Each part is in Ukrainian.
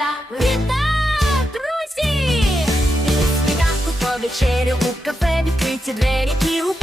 Вітаю, друзі! І світанку по вечері у кафе відкриті двері і у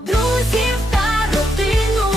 друзів та родину.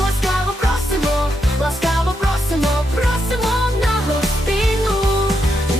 Ласкаво просимо, ласкаво просимо, просимо на гостину.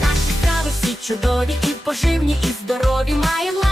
Наші трави всі чудові і поживні, і здорові маємо.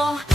more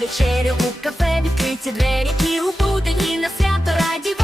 вечерю у кафе відкриті двері і у будень, і на свято раді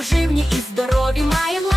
поживні і здорові маємо.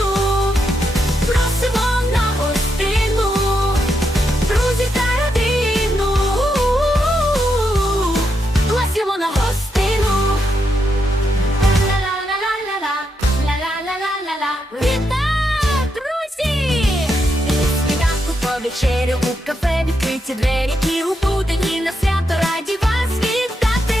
вечерю у кафе відкриті двері і у будень на свято раді вас вітати.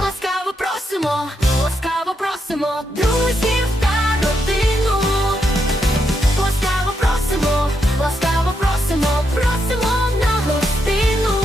Ласкаво просимо, ласкаво просимо, друзів та родину. Ласкаво просимо, ласкаво просимо, просимо на гостину.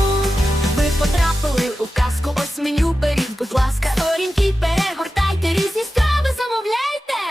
Ви потрапили у казку, ось меню беріть, будь ласка, сторінки, перегортайте, різні страви замовляйте.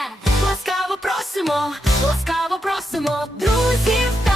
Ласкаво просимо, ласкаво просимо, друзів.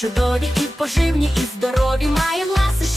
Чудові і поживні, і здорові має власи.